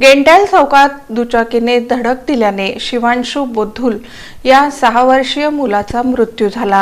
गेंडाल चौकात दुचाकीने धडक दिल्याने शिवांशू बोधुल या सहा वर्षीय मुलाचा मृत्यू झाला.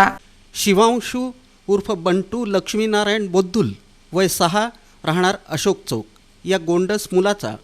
शिवांशू उर्फ बंटू लक्ष्मीनारायण बोद्धुल वय सहा राहणार अशोक चौक. या गोंडस मुलाचा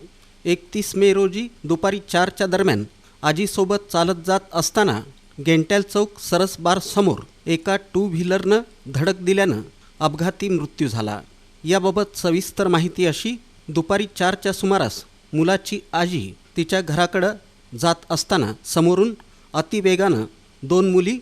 एकतीस मे रोजी दुपारी चारच्या दरम्यान आजीसोबत चालत जात असताना गेंटॅल चौक सरस बार समोर एका टू व्हीलरनं धडक दिल्यानं अपघाती मृत्यू झाला. याबाबत सविस्तर माहिती अशी दुपारी चारच्या सुमारास मुलाची आजी तिच्या घराकडं जात असताना समोरून अतिवेगानं दोन मुली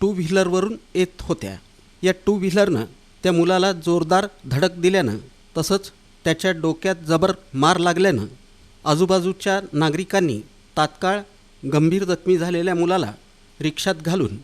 टू व्हीलरवरून येत होत्या. या टू व्हीलरनं त्या मुलाला जोरदार धडक दिल्यानं तसंच त्याच्या डोक्यात जबर मार लागल्यानं आजूबाजूच्या नागरिकांनी तात्काळ गंभीर जखमी झालेल्या मुलाला रिक्षात घालून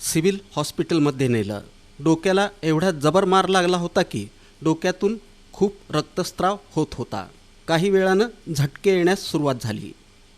सिव्हिल हॉस्पिटलमध्ये नेलं. डोक्याला एवढा जबर मार लागला होता की डोक्यातून खूप रक्तस्त्राव होत होता. काही वेळानं झटके येण्यास सुरुवात झाली.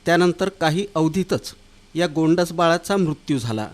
त्यानंतर काही अवधीतच या गोंडस बाळाचा मृत्यू झाला.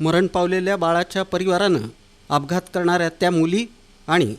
मरण पावलेल्या बाळाच्या परिवारानं अपघात करणाऱ्या त्या मुली आणि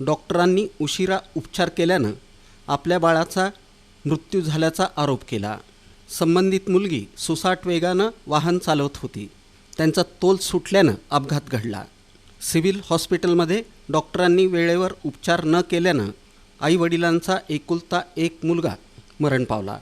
डॉक्टरांनी उशिरा उपचार केल्यानं आपल्या बाळाचा मृत्यू झाल्याचा आरोप केला. संबंधित मुलगी सुसाट वेगानं वाहन चालवत होती. त्यांचा तोल सुटल्यानं अपघात घडला. सिव्हिल हॉस्पिटलमध्ये डॉक्टरांनी वेळेवर उपचार न केल्यानं आईवडिलांचा एकुलता एक मुलगा मरण पावला.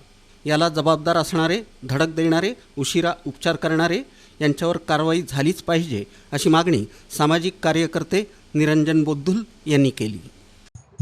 याला जबाबदार असणारे धडक देणारे उशिरा उपचार करणारे यांच्यावर कारवाई झालीच पाहिजे अशी मागणी सामाजिक कार्यकर्ते निरंजन बोद्धुल यांनी केली.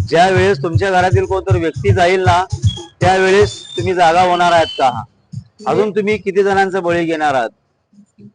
ज्या वेळेस तुमच्या घरातील कोणतरी व्यक्ती जाईल ना त्यावेळेस तुम्ही जागा होणार आहात का? अजून तुम्ही किती जणांचा बळी घेणार आहात?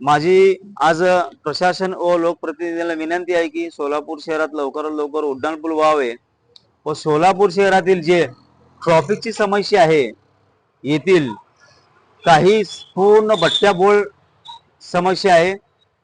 माझी आज प्रशासन व लोकप्रतिनिधीला विनंती आहे की सोलापूर शहरात लवकरात लवकर उड्डाणपूल व्हावे. व सोलापूर शहरातील जे ट्रॉफिकची समस्या आहे येथील काही पूर्ण भट्ट्याबोळ समस्या आहे.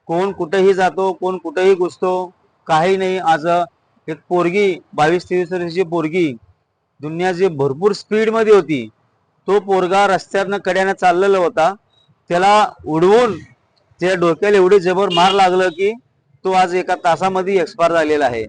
कोण कुठेही जातो कोण कुठेही घुसतो काही नाही. आज एक पोरगी बावीस तेवीस वर्षाची पोरगी दुनिया जी भरपूर स्पीडमध्ये होती तो पोरगा रस्त्यातनं कड्यानं चाललेला होता. त्याला उडवून त्या डोक्याला एवढी जबर मार लागलं की तो आज एका तासामध्ये एक्सपायर झालेला आहे.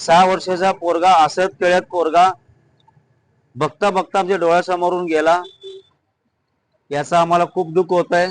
सहा वर्षाचा पोरगा असत केळ्यात पोरगा बघता बघता आमच्या डोळ्यासमोरून गेला. याचा आम्हाला खूप दुःख होत आहे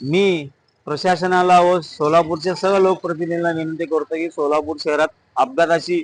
मी प्रशासनाला व सोलापूरच्या सर्व लोकप्रतिनिधींना विनंती करतो की सोलापूर शहरात अपघाताची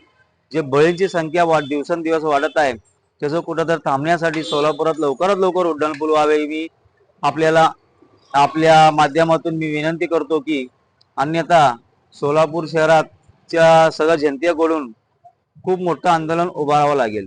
जे बळींची संख्या वाढ दिवसेंदिवस वाढत आहे त्याचं कुठंतरी थांबण्यासाठी सोलापुरात लवकरात लवकर उड्डाणपूल व्हावे. मी आपल्याला आपल्या माध्यमातून मी विनंती करतो की अन्यथा सोलापूर शहरात च्या सगळ्या जनतेकडून खूप मोठं आंदोलन उभारावं लागेल.